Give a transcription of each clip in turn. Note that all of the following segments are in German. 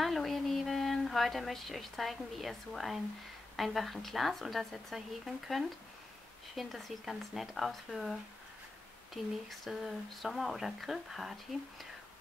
Hallo ihr Lieben, heute möchte ich euch zeigen, wie ihr so einen einfachen Glasuntersetzer häkeln könnt. Ich finde, das sieht ganz nett aus für die nächste Sommer- oder Grillparty.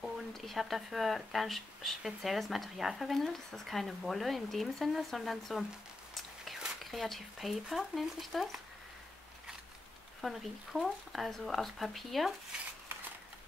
Und ich habe dafür ganz spezielles Material verwendet. Das ist keine Wolle in dem Sinne, sondern so Creative Paper nennt sich das. Von Rico, also aus Papier.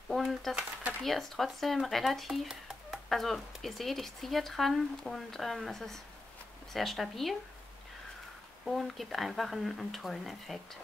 Und das Papier ist trotzdem relativ also ihr seht, ich ziehe dran und ähm, es ist sehr stabil und gibt einfach einen, einen tollen Effekt.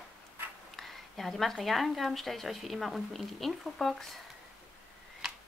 Ja, die Materialangaben stelle ich euch wie immer unten in die Infobox.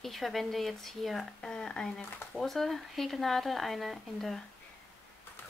Ich verwende jetzt hier äh, eine große Häkelnadel, eine in der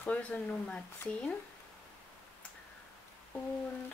Größe Nummer 10. Und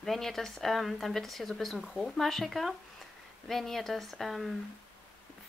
wenn ihr das, ähm, dann wird es hier so ein bisschen grobmaschiger. Wenn ihr das ähm,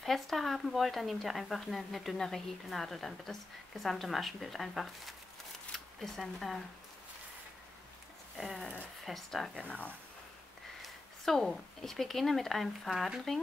fester haben wollt, dann nehmt ihr einfach eine, eine, dünnere Häkelnadel. Dann wird das gesamte Maschenbild einfach ein bisschen äh, äh, fester, genau. So, ich beginne mit einem Fadenring.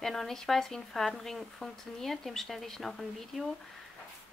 Wer noch nicht weiß, wie ein Fadenring funktioniert, dem stelle ich noch ein Video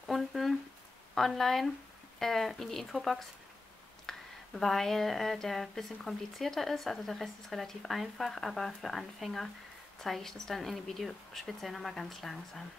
unten online äh, in die Infobox weil äh, der ein bisschen komplizierter ist. Also der Rest ist relativ einfach, aber für Anfänger zeige ich das dann in dem Video speziell nochmal ganz langsam.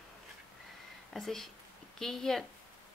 Also ich gehe hier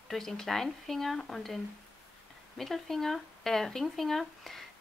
durch den kleinen Finger und den Mittelfinger, äh, Ringfinger,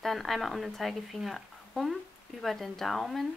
dann einmal um den Zeigefinger rum, über den Daumen.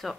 So.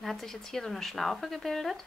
Dann hat sich jetzt hier so eine Schlaufe gebildet.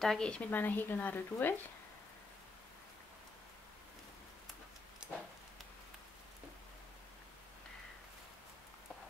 Da gehe ich mit meiner Häkelnadel durch.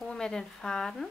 Hole mir den Faden.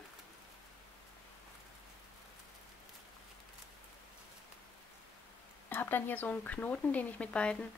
Habe dann hier so einen Knoten, den ich mit beiden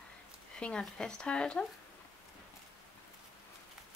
Fingern festhalte.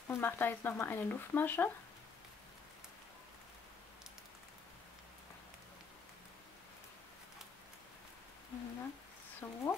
Und mache da jetzt nochmal eine Luftmasche. so.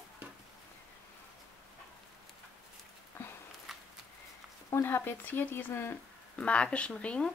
Und habe jetzt hier diesen magischen Ring,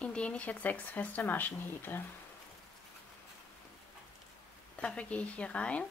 in den ich jetzt sechs feste Maschen häkel. Dafür gehe ich hier rein,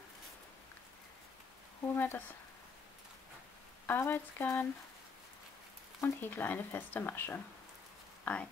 hole mir das Arbeitsgarn und häkle eine feste Masche. Eins.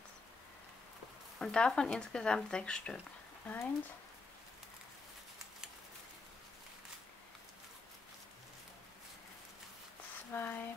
Und davon insgesamt sechs Stück. Eins, zwei,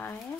drei.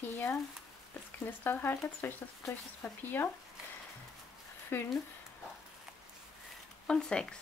Vier, das knistert halt jetzt durch das, durch das Papier. Fünf und sechs.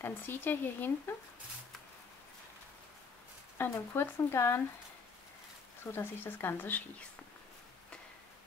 Dann zieht ihr hier hinten dem kurzen Garn, so dass sich das Ganze schließt.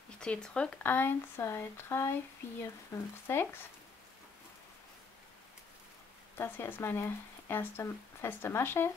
Ich zähle zurück. 1, 2, 3, 4, 5, 6. Das hier ist meine erste feste Masche,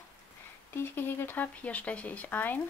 die ich gehäkelt habe. Hier steche ich ein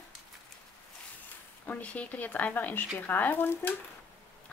und ich häkle jetzt einfach in Spiralrunden.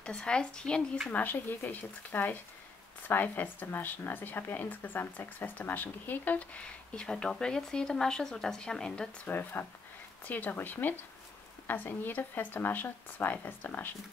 Das heißt, hier in diese Masche häkle ich jetzt gleich zwei feste Maschen. Also ich habe ja insgesamt sechs feste Maschen gehäkelt. Ich verdoppel jetzt jede Masche, sodass ich am Ende zwölf habe. Zählt da ruhig mit. Also in jede feste Masche zwei feste Maschen.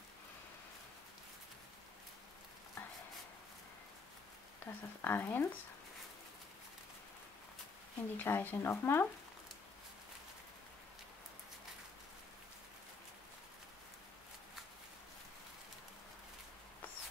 Das ist eins. In die gleiche nochmal.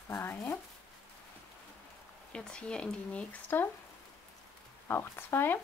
Zwei jetzt hier in die nächste, auch zwei.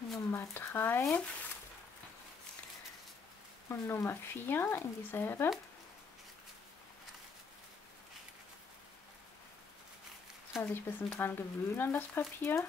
Nummer 3 und Nummer 4 in dieselbe. Soll sich ein bisschen dran gewöhnen an das Papier.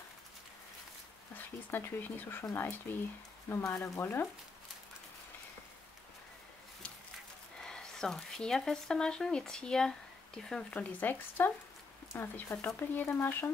Das fließt natürlich nicht so schon leicht wie normale Wolle. So, vier feste Maschen. Jetzt hier die fünfte und die sechste. Also ich verdoppel jede Masche.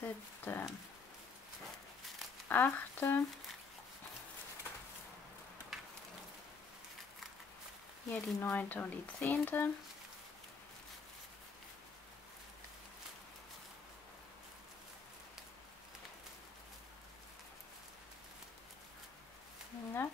siebte, achte, hier die neunte und die zehnte. Ja.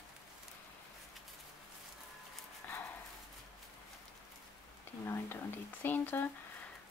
Die neunte und die zehnte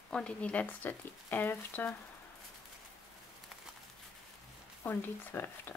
und in die letzte die elfte und die zwölfte.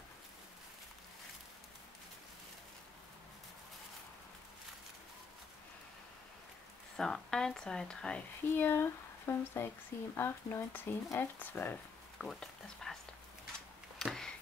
So, 1, 2, 3, 4, 5, 6, 7, 8, 9, 10, 11, 12. Gut, das passt.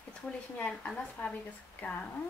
Jetzt hole ich mir ein andersfarbiges Garn.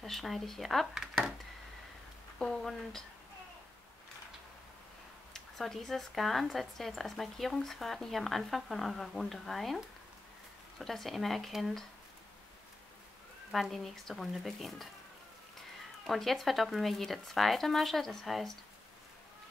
Das schneide ich hier ab und so, dieses Garn setzt ihr jetzt als Markierungsfaden hier am Anfang von eurer Runde rein, sodass ihr immer erkennt, wann die nächste Runde beginnt. Und jetzt verdoppeln wir jede zweite Masche, das heißt,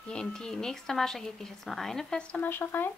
hier in die nächste Masche hebe ich jetzt nur eine feste Masche rein.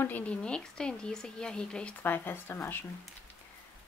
Und in die nächste, in diese hier, häkle ich zwei feste Maschen.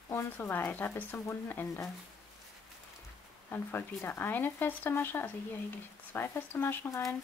Und so weiter bis zum runden Ende. Dann folgt wieder eine feste Masche, also hier häkle ich jetzt zwei feste Maschen rein.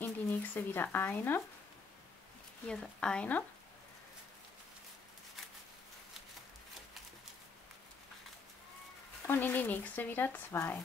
In die nächste wieder eine. Hier eine. Und in die nächste wieder zwei.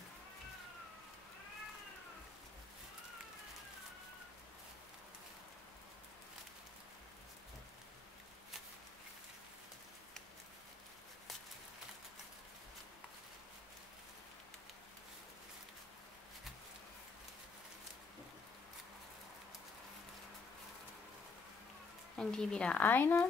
In die wieder eine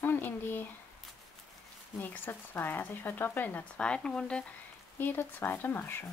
und in die nächste zwei. Also ich verdoppel in der zweiten Runde jede zweite Masche.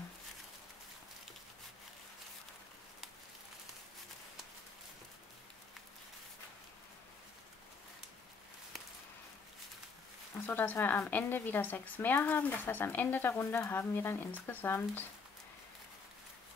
so dass wir am Ende wieder sechs mehr haben. Das heißt, am Ende der Runde haben wir dann insgesamt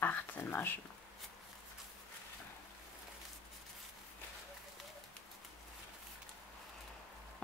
18 Maschen.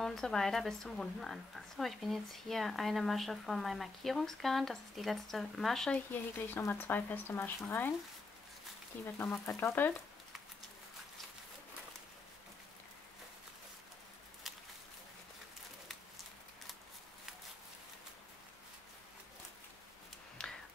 Und so weiter bis zum runden Anfang. So, ich bin jetzt hier eine Masche von meinem Markierungsgarn. Das ist die letzte Masche. Hier häkle ich nochmal zwei feste Maschen rein. Die wird nochmal verdoppelt.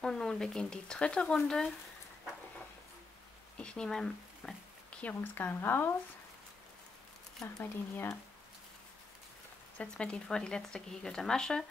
Und nun beginnt die dritte Runde. Ich nehme mein Markierungsgarn raus, mache mir den hier setze mir den vor die letzte gehäkelte Masche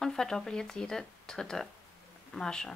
und verdoppel jetzt jede dritte Masche.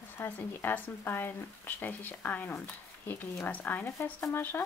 Das heißt, in die ersten beiden steche ich ein und häkle jeweils eine feste Masche.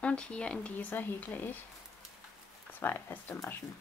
Und hier in diese häkle ich zwei feste Maschen.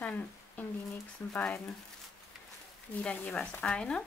Dann in die nächsten beiden wieder jeweils eine.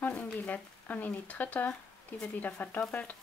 Und in die, und in die dritte, die wird wieder verdoppelt,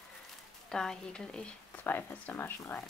da häkel ich zwei feste Maschen rein.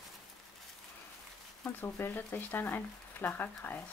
Und so bildet sich dann ein flacher Kreis.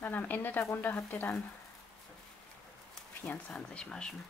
Dann am Ende der Runde habt ihr dann 24 Maschen.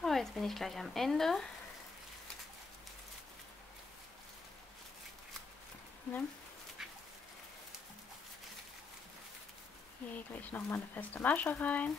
So, jetzt bin ich gleich am Ende. Ne? Hier gehe ich nochmal eine feste Masche rein.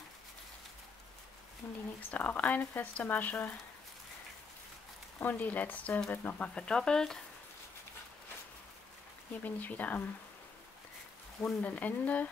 In die nächste auch eine feste Masche. Und die letzte wird nochmal verdoppelt. Hier bin ich wieder am runden Ende.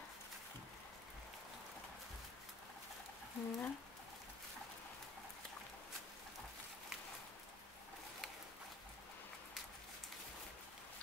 Ja.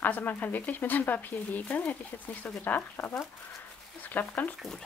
Also man kann wirklich mit dem Papier häkeln, hätte ich jetzt nicht so gedacht, aber es klappt ganz gut.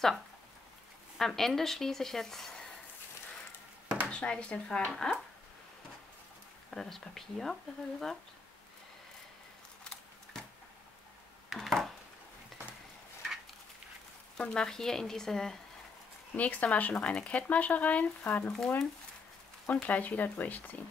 So, am Ende schließe ich jetzt, schneide ich den Faden ab, oder das Papier, besser gesagt. Und mache hier in diese nächste Masche noch eine Kettmasche rein, Faden holen und gleich wieder durchziehen.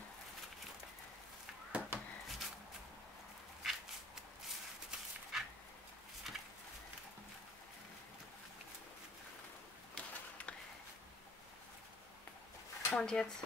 Und jetzt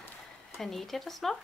vernäht ihr das noch.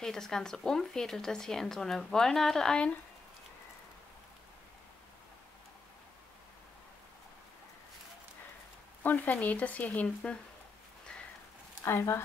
Ihr dreht das Ganze um, fädelt das hier in so eine Wollnadel ein. Und vernäht es hier hinten einfach,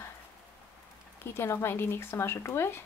geht ihr nochmal in die nächste Masche durch.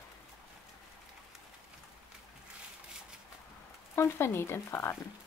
und vernäht den Faden.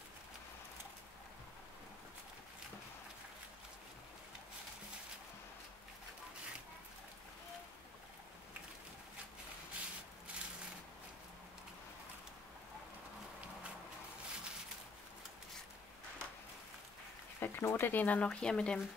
Verknote den dann noch hier mit dem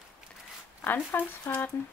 Anfangsfaden.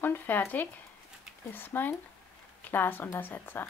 Und fertig ist mein Glasuntersetzer.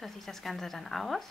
So sieht das Ganze dann aus.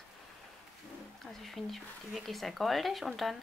Also ich finde die wirklich sehr goldig und dann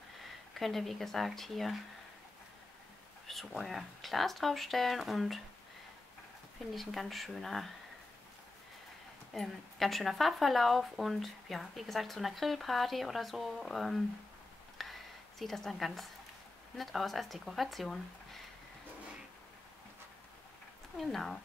könnt ihr wie gesagt hier so euer Glas draufstellen und finde ich ein ganz schöner ähm, ganz schöner Farbverlauf und ja, wie gesagt, zu einer Grillparty oder so ähm, sieht das dann ganz nett aus als Dekoration. Genau.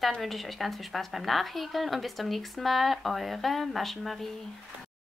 Dann wünsche ich euch ganz viel Spaß beim Nachhäkeln und bis zum nächsten Mal, eure Maschenmarie.